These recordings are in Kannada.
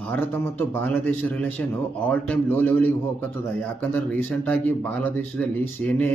ಭಾರತ ಮತ್ತು Bangladesh relation all time low ಲೆವೆಲಿಗೆ ಹೋಗತ್ತದ ಯಾಕಂದ್ರೆ ರೀಸೆಂಟ್ ಆಗಿ ಬಾಂಗ್ಲಾದೇಶದಲ್ಲಿ ಸೇನೆ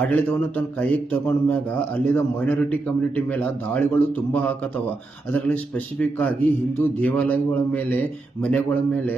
ಆಡಳಿತವನ್ನು ತನ್ನ ಕೈಗೆ ತಗೊಂಡ ಮ್ಯಾಗ ಅಲ್ಲಿದ ಮೈನಾರಿಟಿ ಕಮ್ಯುನಿಟಿ ಮೇಲೆ ದಾಳಿಗಳು ತುಂಬ ಹಾಕತ್ತವ. ಅದರಲ್ಲಿ ಸ್ಪೆಸಿಫಿಕ್ ಆಗಿ ಹಿಂದೂ ದೇವಾಲಯಗಳ ಮೇಲೆ, ಮನೆಗಳ ಮೇಲೆ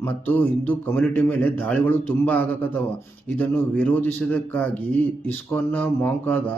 ಮತ್ತು ಹಿಂದೂ ಕಮ್ಯುನಿಟಿ ಮೇಲೆ ದಾಳಿಗಳು ತುಂಬ ಆಗಕತ್ತವ ಇದನ್ನು ವಿರೋಧಿಸೋದಕ್ಕಾಗಿ ಇಸ್ಕಾನ್ನ ಮಾಂಕಾದ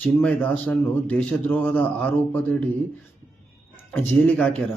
ಚಿನ್ಮಯ್ ದಾಸನ್ನು ದೇಶದ್ರೋಹದ ಆರೋಪದಡಿ ಜೈಲಿಗೆ ಹಾಕ್ಯಾರ.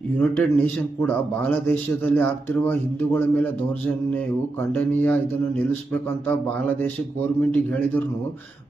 ಯುನೈಟೆಡ್ ನೇಷನ್ ಕೂಡ ಬಾಂಗ್ಲಾದೇಶದಲ್ಲಿ ಆಗ್ತಿರುವ ಹಿಂದೂಗಳ ಮೇಲೆ ದೌರ್ಜನ್ಯವು ಖಂಡನೀಯ. ಇದನ್ನು ನಿಲ್ಲಿಸಬೇಕಂತ ಬಾಂಗ್ಲಾದೇಶ ಗೋರ್ಮೆಂಟಿಗೆ ಹೇಳಿದ್ರು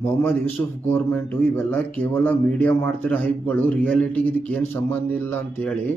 ಮೊಹಮ್ಮದ್ ಯೂಸುಫ್ ಗೋರ್ಮೆಂಟು ಇವೆಲ್ಲ ಕೇವಲ ಮೀಡಿಯಾ ಮಾಡ್ತಿರೋ ಹೈಪ್ಗಳು ರಿಯಾಲಿಟಿಗೆ ಇದಕ್ಕೆ ಏನು ಸಂಬಂಧ ಇಲ್ಲ ಅಂತೇಳಿ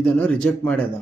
ಇದನ್ನು ರಿಜೆಕ್ಟ್ ಮಾಡ್ಯದ.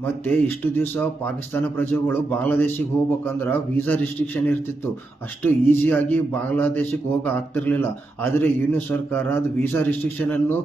ಮತ್ತೆ ಇಷ್ಟು ದಿವಸ ಪಾಕಿಸ್ತಾನ ಪ್ರಜೆಗಳು ಬಾಂಗ್ಲಾದೇಶಿಗೆ ಹೋಗ್ಬೇಕಂದ್ರೆ ವೀಸಾ ರಿಸ್ಟ್ರಿಕ್ಷನ್ ಇರ್ತಿತ್ತು. ಅಷ್ಟು ಈಸಿಯಾಗಿ ಬಾಂಗ್ಲಾದೇಶಕ್ಕೆ ಹೋಗ ಆಗ್ತಿರ್ಲಿಲ್ಲ. ಆದರೆ ಇನ್ನು ಸರ್ಕಾರ ಅದು ವೀಸಾ ರಿಸ್ಟ್ರಿಕ್ಷನನ್ನು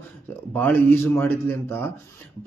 ಭಾಳ ಈಸಿ ಮಾಡಿದ್ಲಿಂತ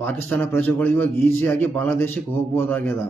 ಪಾಕಿಸ್ತಾನ ಪ್ರಜೆಗಳು ಇವಾಗ ಈಸಿಯಾಗಿ ಬಾಂಗ್ಲಾದೇಶಕ್ಕೆ ಹೋಗ್ಬೋದಾಗ್ಯದ.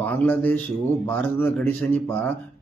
ಬಾಂಗ್ಲಾದೇಶವು ಭಾರತದ ಗಡಿ ಸಮೀಪ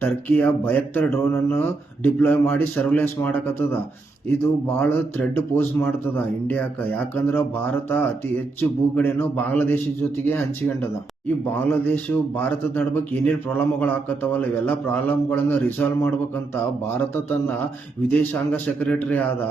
ಟರ್ಕಿಯ ಭಯಕ್ತರ ಡ್ರೋನ್ ಅನ್ನು ಡಿಪ್ಲಾಯ್ ಮಾಡಿ ಸರ್ವೆಲೆನ್ಸ್ ಮಾಡಕತ್ತದ. ಇದು ಭಾಳ ಥ್ರೆಡ್ ಪೋಸ್ ಮಾಡ್ತದ ಇಂಡಿಯಾಕ. ಯಾಕಂದ್ರೆ ಭಾರತ ಅತಿ ಹೆಚ್ಚು ಭೂಗಡೆಯನ್ನು ಬಾಂಗ್ಲಾದೇಶ ಜೊತೆಗೆ ಹಂಚಿಕೊಂಡದ. ಈ ಬಾಂಗ್ಲಾದೇಶ ಭಾರತದ ನಡ್ಬೇಕು ಏನೇನು ಪ್ರಾಬ್ಲಮ್ಗಳು ಆಕತ್ತವಲ್ಲ, ಇವೆಲ್ಲ ಪ್ರಾಬ್ಲಮ್ಗಳನ್ನು ರಿಸಾಲ್ವ್ ಮಾಡ್ಬೇಕಂತ ಭಾರತ ತನ್ನ ವಿದೇಶಾಂಗ ಸೆಕ್ರೆಟರಿ ಆದ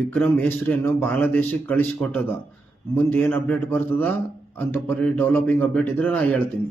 ವಿಕ್ರಮ್ ಮೇಸ್ರಿಯನ್ನು ಬಾಂಗ್ಲಾದೇಶಕ್ಕೆ ಕಳಿಸಿಕೊಟ್ಟದ. ಮುಂದೆ ಏನು ಅಪ್ಡೇಟ್ ಬರ್ತದ? ಅಂತ ಪರಿ ಡೆವಲಪಿಂಗ್ ಅಪ್ಡೇಟ್ ಇದ್ರೆ ನಾ ಹೇಳ್ತೀನಿ.